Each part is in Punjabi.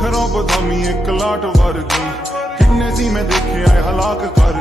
ਅੱਖਰਾਂ ਬਦਾਮੀ ਇੱਕ ਲਾਟ ਵਰਗੀ। ਕਿੰਨੇ ਸੀ ਮੈਂ ਦੇਖਿਆ ਹਲਾਕ ਕਰ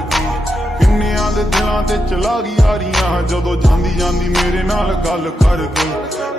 ਕਿੰਨਿਆਂ ਦੇ ਦਿਲਾਂ ਤੇ ਚਲਾ ਗਈ ਯਾਰੀਆਂ ਜਦੋਂ ਜਾਂਦੀ ਜਾਂਦੀ ਮੇਰੇ ਨਾਲ ਗੱਲ ਕਰ ਗਈ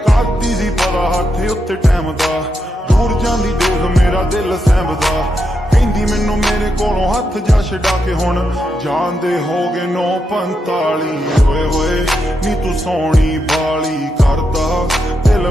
ਕਰਦੀ ਸੀ ਪਤਾ ਹੱਥ ਉੱਤੇ ਟਾਈਮ ਦਾ। ਦੂਰ ਜਾਂਦੀ ਦੇਖ ਮੇਰਾ ਦਿਲ ਸਹਿਬਦਾ ਕਹਿੰਦੀ ਮੈਨੂੰ ਮੇਰੇ ਕੋਲੋਂ ਹੱਥ ਜਾ ਛਡਾ ਕੇ ਹੁਣ। ਜਾਂਦੇ ਹੋਗੇ 945 ਓਏ ਹੋਏ, ਨੀ ਤੂੰ ਸੋਹਣੀ ਬਾ।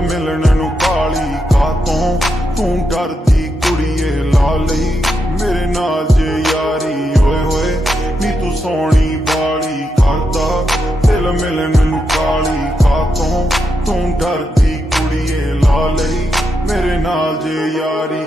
ਮਿਲਣ ਨੂੰ ਕਾਲੀ ਕਾਤੋਂ। ਤੂੰ ਡਰਦੀ ਕੁੜੀਏ ਲਾ ਲਈ। ਮੇਰੇ ਨਾਲ ਜੇ ਯਾਰੀ ਓਏ ਹੋਏ, ਨੀ ਤੂੰ ਸੋਹਣੀ ਬਾਲੀ ਕਰਦਾ। ਦਿਲ ਮਿਲਣ ਨੂੰ ਕਾਲੀ ਕਾਤੋਂ। ਤੂੰ ਡਰਦੀ ਕੁੜੀਏ ਲਾ ਲਈ। ਮੇਰੇ ਨਾਲ ਜੇ ਯਾਰੀ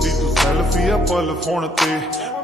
ਖਿੱਚਦੀ ਤੂੰ ਸੈਲਫੀ ਆ ਪਲ ਫੋਨ ਤੇ।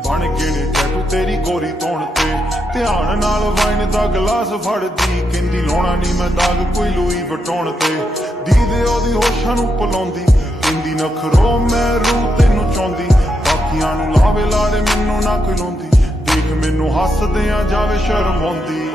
ਬਣ ਕੇ ਨੇ ਟੈਟੂ ਤੇਰੀ ਗੋਰੀ ਤੋਣ ਤੇ। ਧਿਆਨ ਨਾਲ ਵਾਈਨ ਦਾ ਗਲਾਸ ਫੜਦੀ, ਕਹਿੰਦੀ, ਲਾਉਣਾ ਨਹੀਂ ਮੈਂ ਦਾਗ ਕੋਈ ਲੂਈ ਵਟਾਉਣ ਤੇ। ਦੀਦੇ ਉਹਦੀ ਹੋਸ਼ਾਂ ਨੂੰ ਪਲਾਉਂਦੀ ਕਹਿੰਦੀ, ਨਖਰੋ, ਮੈਂ ਰੂ ਤੈਨੂੰ ਚਾਹੁੰਦੀ। ਬਾਕੀਆਂ ਨੂੰ ਲਾਵੇ ਲਾੜੇ, ਮੈਨੂੰ ਨਾ ਕੋਈ ਲਾਉਂਦੀ ਦੇਖ, ਮੈਨੂੰ ਹੱਸਦੇ ਆ ਜਾਵੇ ਸ਼ਰਮ ਆਉਂਦੀ।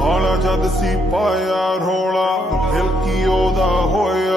ਹਾਲਾ ਜਦ ਸੀ ਪਾਇਆ ਰੋਲਾ ਦਿਲ ਕੀ ਉਹਦਾ ਹੋਇਆ?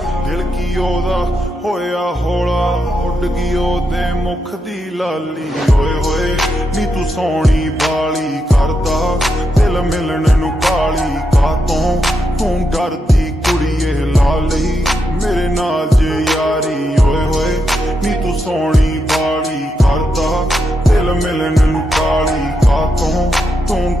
ਦਿਲ ਉਹਦਾ, ਹੋਇਆ ਹੋਲਾ, ਉੱਡ ਗਈ ਉਹਦੇ ਮੁਖ ਦੀ ਲਾਲੀ। ਓਏ ਹੋਏ, ਨੀ ਤੂੰ ਸੋਹਣੀ ਬਾਲੀ ਕਰਦਾ, ਦਿਲ ਮਿਲਣ ਨੂੰ ਕਾਲੀ ਕਾਤੋਂ ਤੂੰ ਡਰਦੀ ਕੁੜੀਏ ਲਾ ਲਈ, ਮੇਰੇ ਨਾਲ ਜੇ ਯਾਰੀ। ਓਏ ਹੋਏ, ਨੀ ਤੂੰ ਸੋਹਣੀ ਬਾਲੀ ਕਰਦਾ, ਦਿਲ ਮਿਲਣ ਨੂੰ ਕਾਲੀ ਕਾਤੋਂ ਤੂੰ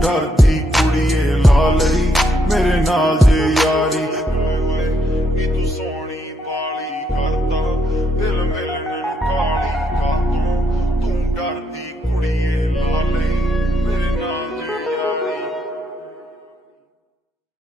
ਡਰਦੀ ਕੁੜੀਏ ਲਾ ਲਈ, ਮੇਰੇ ਨਾਲ ਜੇ ਯਾਰੀ।